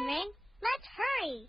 on, Ring. Let's hurry.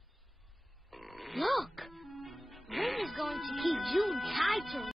Look! Ring is going to keep June tied to